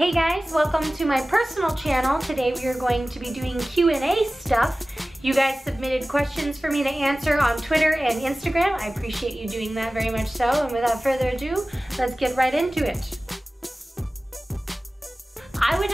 Hey guys, welcome to my personal channel. Today we are going to be doing Q&A stuff. You guys submitted questions for me to answer on Twitter and Instagram. I appreciate you doing that very much so. And without further ado, let's get right into it.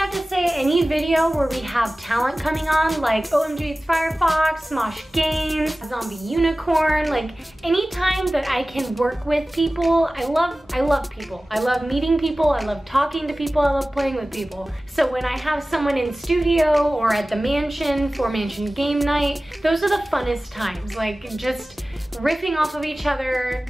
Have to say any video where we have talent coming on, like OMG It's Firefox, Smosh Games, Zombie Unicorn, like anytime that I can work with people, I love, I love people. I love meeting people, I love talking to people, I love playing with people. So when I have someone in studio or at the mansion for mansion game night, those are the funnest times. Like just riffing off of each other,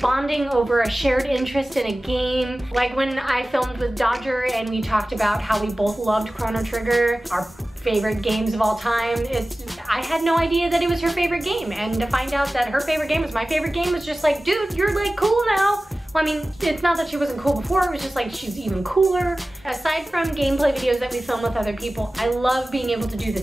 bonding over a shared interest in a game. Like when I filmed with Dodger and we talked about how we both loved Chrono Trigger, our favorite games of all time. It's, I had no idea that it was her favorite game. And to find out that her favorite game was my favorite game was just like, dude, you're like cool now. Well, I mean, it's not that she wasn't cool before, it was just like she's even cooler. Aside from gameplay videos that we film with other people, I love being able to do the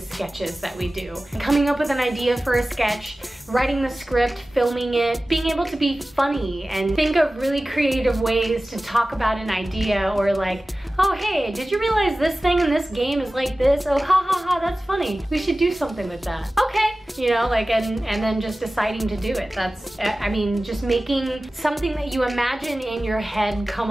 sketches that we do. Coming up with an idea for a sketch, writing the script, filming it, being able to be funny and think of really creative ways to talk about an idea or like, oh hey, did you realize this thing in this game is like this? Oh ha ha ha, that's funny. We should do something with that. Okay, you know, like and and then just deciding to do it. That's uh, I mean, just making something that you imagine in your head come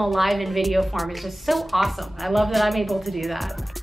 alive in video form is just so awesome. I love that I'm able to do that.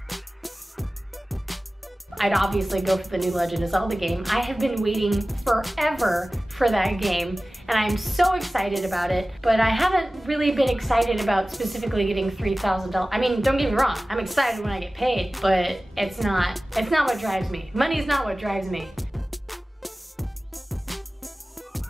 I'd obviously go for the new Legend of Zelda game. I have been waiting forever for that game and I'm so excited about it, but I haven't really been excited about specifically getting $3,000. I mean, don't get me wrong, I'm excited when I get paid, but it's not, it's not what drives me. Money's not what drives me.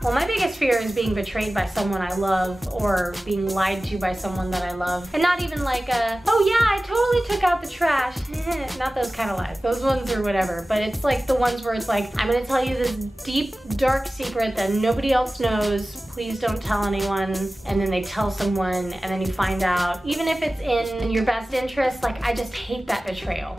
Well, my biggest fear is being betrayed by someone I love or being lied to by someone that I love. And not even like a, oh yeah, I totally took out the trash. not those kind of lies. Those ones are whatever. But it's like the ones where it's like, I'm gonna tell you this deep, dark secret that nobody else knows. Please don't tell anyone. And then they tell someone and then you find out. Even if it's in your best interest, like I just hate that betrayal.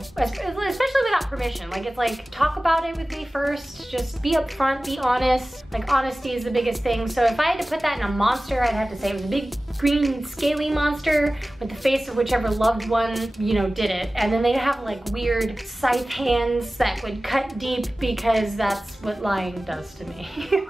Especially without permission. Like it's like, talk about it with me first. Just be upfront, be honest. Like honesty is the biggest thing. So if I had to put that in a monster, I'd have to say it was a big green scaly monster with the face of whichever loved one, you know, did it. And then they'd have like weird scythe hands that would cut deep because that's what lying does to me.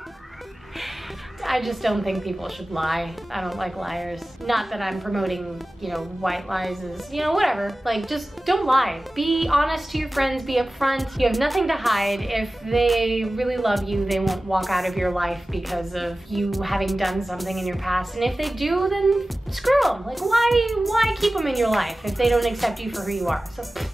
I just don't think people should lie. I don't like liars. Not that I'm promoting, you know, white lies is, you know, whatever. Like, just don't lie. Be honest to your friends, be upfront. You have nothing to hide. If they really love you, they won't walk out of your life because of you having done something in your past. And if they do, then screw them. Like, why, why keep them in your life if they don't accept you for who you are? So.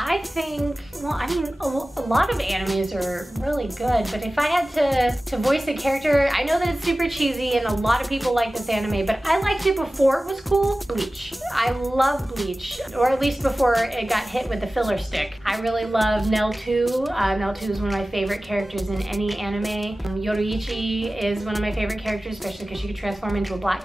I think, well, I mean, a, a, lot of animes are really good, but if I had to, to voice a character, I know that it's super cheesy and a lot of people like this anime, but I liked it before it was cool. Bleach. I love Bleach, or at least before it got hit with the filler stick. I really love Nel Tu. Uh, Nel Tu is one of my favorite characters in any anime. Um, Yoruichi is one of my favorite characters, especially because she could transform into a black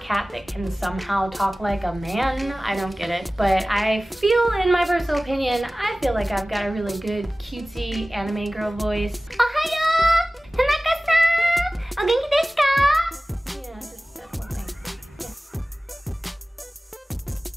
cat that can somehow talk like a man. I don't get it, but I feel, in my personal opinion, I feel like I've got a really good cutesy anime girl voice. Ohayo! Tanaka-san! Desu ka? Yeah, just that whole thing.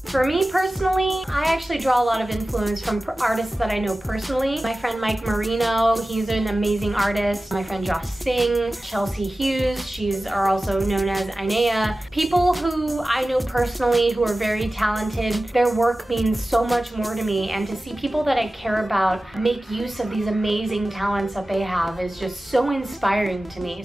For me personally, I actually draw a lot of influence from artists that I know personally. My friend Mike Maurino, he's an amazing artist. My friend Josh Singh, Chelsea Hughes, she's are also known as Aeneia. People who I know personally who are very talented, their work means so much more to me and to see people that I care about make use of these amazing talents that they have is just so inspiring to me.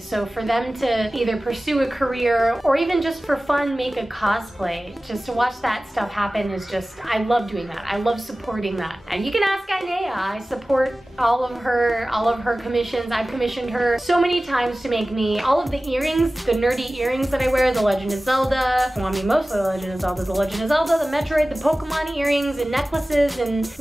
So for them to either pursue a career or even just for fun make a cosplay, just to watch that stuff happen is just, I love doing that. I love supporting that. And you can ask Aeneia. I support all of her, all of her commissions. I've commissioned her so many times to make me all of the earrings, the nerdy earrings that I wear, the Legend of Zelda. Well, I mean, mostly the Legend of Zelda, the Legend of Zelda, the Metroid, the Pokemon earrings and necklaces and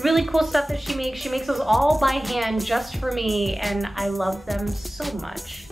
really cool stuff that she makes. She makes those all by hand just for me and I love them so much.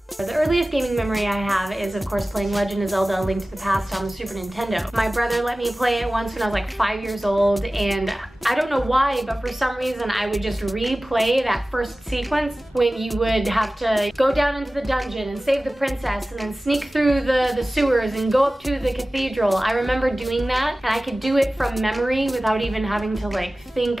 The earliest gaming memory I have is of course playing Legend of Zelda Link to the Past on the Super Nintendo. My brother let me play it once when I was like five years old and I don't know why, but for some reason I would just replay that first sequence when you would have to go down into the dungeon and save the princess and then sneak through the, the sewers and go up to the cathedral. I remember doing that and I could do it from memory without even having to like think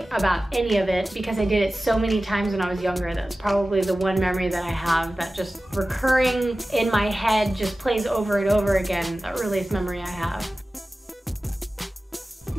about any of it because I did it so many times when I was younger. That's probably the one memory that I have that just recurring in my head just plays over and over again. The earliest memory I have.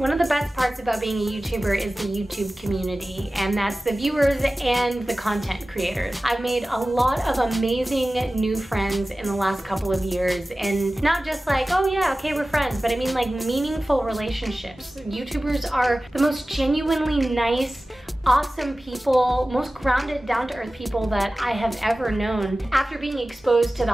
One of the best parts about being a YouTuber is the YouTube community, and that's the viewers and the content creators. I've made a lot of amazing new friends in the last couple of years, and not just like, oh yeah, okay, we're friends, but I mean like meaningful relationships. YouTubers are the most genuinely nice, awesome people, most grounded, down-to-earth people that I have ever known. After being exposed to the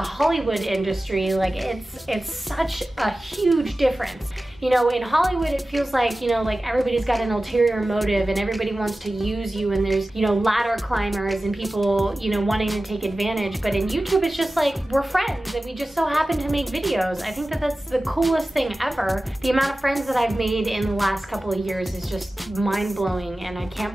Hollywood industry, like it's it's such a huge difference. You know, in Hollywood it feels like, you know, like everybody's got an ulterior motive and everybody wants to use you and there's, you know, ladder climbers and people, you know, wanting to take advantage. But in YouTube it's just like we're friends and we just so happen to make videos. I think that that's the coolest thing ever. The amount of friends that I've made in the last couple of years is just mind-blowing and I can't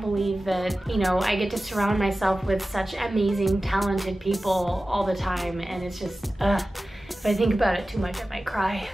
believe believe that, you know, I get to surround myself with such amazing, talented people all the time. And it's just, if I think about it too much, I might cry.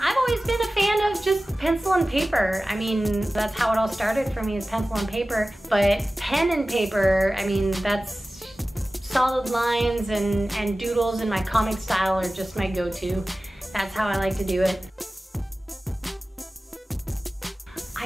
I've always been a fan of just pencil and paper. I mean, that's how it all started for me is pencil and paper. But pen and paper, I mean, that's solid lines and, and doodles in my comic style are just my go-to. That's how I like to do it.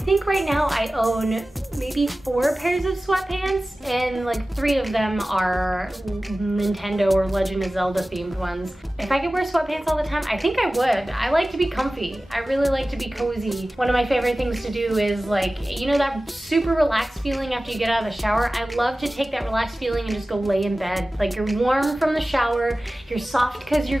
Think right now I own maybe four pairs of sweatpants and like three of them are Nintendo or Legend of Zelda themed ones. If I could wear sweatpants all the time, I think I would. I like to be comfy. I really like to be cozy. One of my favorite things to do is like, you know that super relaxed feeling after you get out of the shower? I love to take that relaxed feeling and just go lay in bed. Like you're warm from the shower, you're soft because you're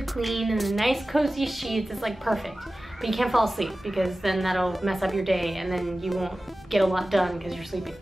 clean and the nice cozy sheets is like perfect. But you can't fall asleep because then that'll mess up your day and then you won't get a lot done because you're sleeping.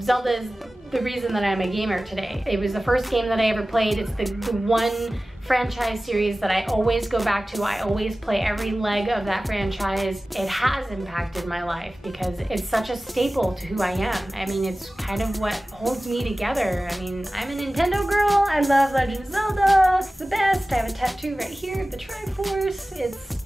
Zelda is the reason that I'm a gamer today. It was the first game that I ever played. It's the, the one franchise series that I always go back to. I always play every leg of that franchise. It has impacted my life because it's such a staple to who I am. I mean, it's kind of what holds me together. I mean, I'm a Nintendo girl. I love Legend of Zelda. It's the best. I have a tattoo right here the Triforce. It's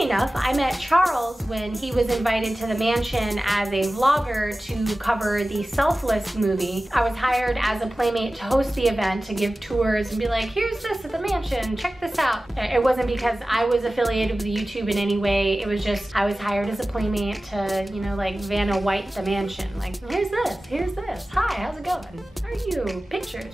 Enough, I met Charles when he was invited to the mansion as a vlogger to cover the Selfless movie. I was hired as a playmate to host the event, to give tours and be like, here's this at the mansion, check this out. It wasn't because I was affiliated with YouTube in any way, it was just I was hired as a playmate to, you know, like Vanna White the mansion. Like, here's this, here's this, hi, how's it going? How are you? Pictures,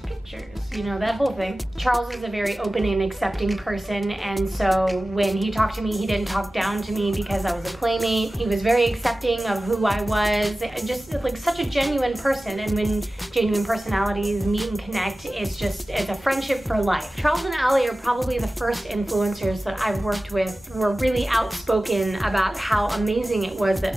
pictures, you know, that whole thing. Charles is a very open and accepting person and so when he talked to me, he didn't didn't talk down to me because I was a playmate. He was very accepting of who I was, just like such a genuine person. And when genuine personalities meet and connect, it's just, it's a friendship for life. Charles and Alli are probably the first influencers that I've worked with who were really outspoken about how amazing it was that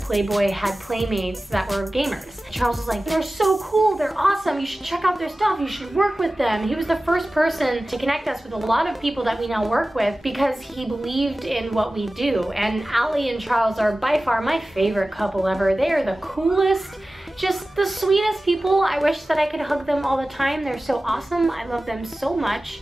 Playboy had playmates that were gamers. Charles was like, they're so cool, they're awesome, you should check out their stuff, you should work with them. He was the first person to connect us with a lot of people that we now work with because he believed in what we do. And Alli and Charles are by far my favorite couple ever. They are the coolest, just the sweetest people. I wish that I could hug them all the time. They're so awesome. I love them so much.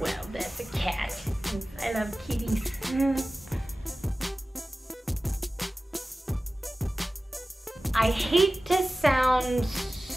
Well, that's a cat. I love kitties. I hate to sound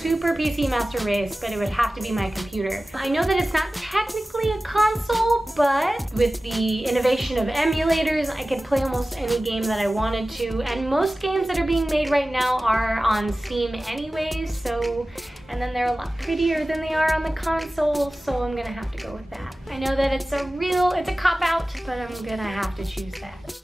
super PC Master Race, but it would have to be my computer. I know that it's not technically a console, but with the innovation of emulators, I could play almost any game that I wanted to, and most games that are being made right now are on Steam anyways, so, and then they're a lot prettier than they are on the console, so I'm gonna have to go with that. I know that it's a real, it's a cop-out, but I'm gonna have to choose that.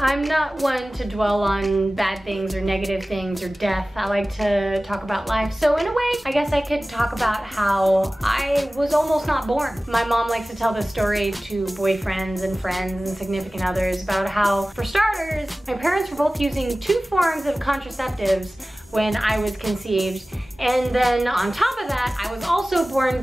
I'm not one to dwell on bad things or negative things or death. I like to talk about life. So in a way, I guess I could talk about how I was almost not born. My mom likes to tell this story to boyfriends and friends and significant others about how, for starters, my parents were both using two forms of contraceptives when I was conceived. And then on top of that, I was also born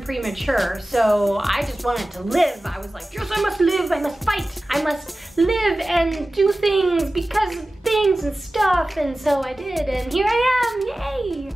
premature. So I just wanted to live. I was like, yes, I must live. I must fight. I must live and do things because of things and stuff. And so I did. And here I am. Yay.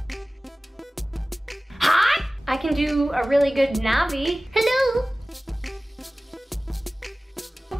Hi. I can do a really good Navi. Hello.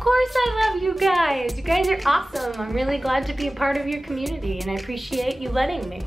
Of course I love you guys. You guys are awesome. I'm really glad to be a part of your community and I appreciate you letting me.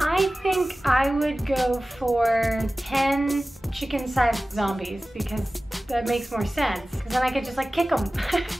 I think I would go for 10 chicken-sized zombies because that makes more sense. Because then I could just like kick them.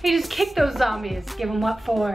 you just kick those zombies. Give them what for.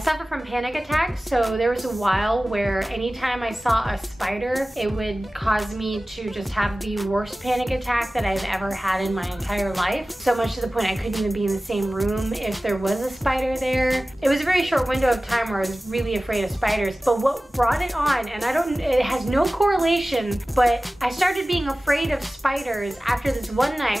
Suffer from panic attacks, so there was a while where anytime I saw a spider, it would cause me to just have the worst panic attack that I've ever had in my entire life. So much to the point I couldn't even be in the same room if there was a spider there. It was a very short window of time where I was really afraid of spiders, but what brought it on, and I don't, it has no correlation, but I started being afraid of spiders after this one night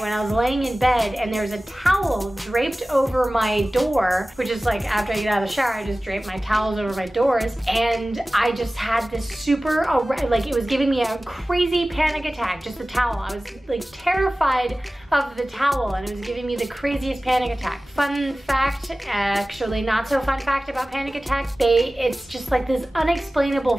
when I was laying in bed and there was a towel draped over my door, which is like after I get out of the shower, I just drape my towels over my doors and I just had this super, like it was giving me a crazy panic attack, just the towel. I was like terrified of the towel and it was giving me the craziest panic attack. Fun fact, actually not so fun fact about panic attacks, they, it's just like this unexplainable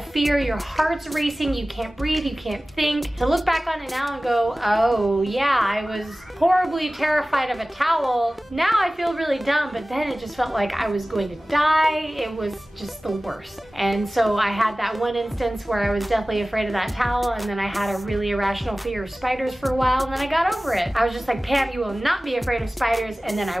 fear, your heart's racing, you can't breathe, you can't think. To look back on it now and go, oh yeah, I was horribly terrified of a towel. Now I feel really dumb, but then it just felt like I was going to die it was just the worst. And so I had that one instance where I was deathly afraid of that towel and then I had a really irrational fear of spiders for a while and then I got over it. I was just like, Pam, you will not be afraid of spiders. And then I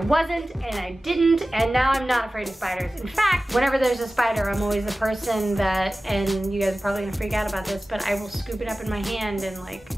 wasn't and I didn't and now I'm not afraid of spiders. In fact, whenever there's a spider, I'm always the person that, and you guys are probably gonna freak out about this, but I will scoop it up in my hand and like.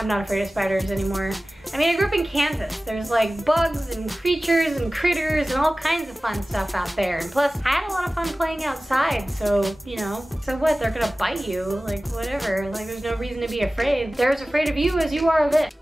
I'm not afraid of spiders anymore. I mean, I grew up in Kansas. There's like bugs and creatures and critters and all kinds of fun stuff out there. And plus, I had a lot of fun playing outside. So, you know, so what? They're gonna bite you. Like, whatever. Like, there's no reason to be afraid. They're as afraid of you as you are of it.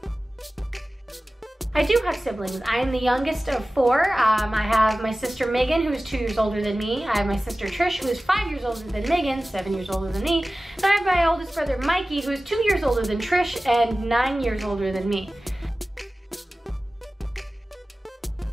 I do have siblings. I am the youngest of four. Um, I have my sister Megan, who is two years older than me. I have my sister Trish, who is five years older than Megan, seven years older than me. And I have my oldest brother Mikey, who is two years older than Trish and nine years older than me.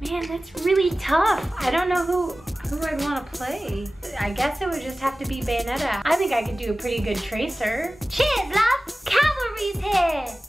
Man, that's really tough. I don't know who who I'd want to play. I guess it would just have to be Bayonetta. I think I could do a pretty good Tracer. Shit, love! Cavalry's here!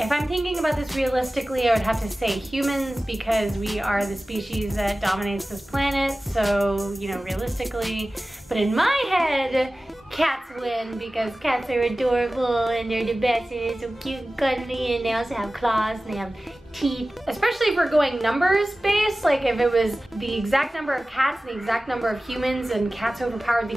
If I'm thinking about this realistically, I would have to say humans because we are the species that dominates this planet. So, you know, realistically. But in my head, cats win because cats are adorable and they're the best and they're so cute and cuddly and they also have claws and they have teeth. Especially if we're going numbers based, like if it was the exact number of cats and the exact number of humans and cats overpowered the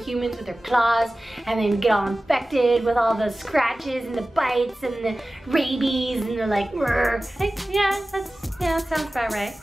humans with their claws and then get all infected with all the scratches and the bites and the rabies and they're like, yeah, that's, yeah, that sounds about right.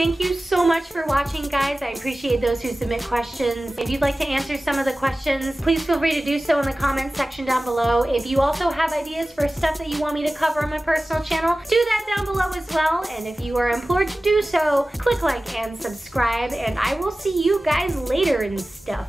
Thank you so much for watching, guys. I appreciate those who submit questions. If you'd like to answer some of the questions, please feel free to do so in the comments section down below. If you also have ideas for stuff that you want me to cover on my personal channel, do that down below as well. And if you are implored to do so, click like and subscribe, and I will see you guys later and stuff.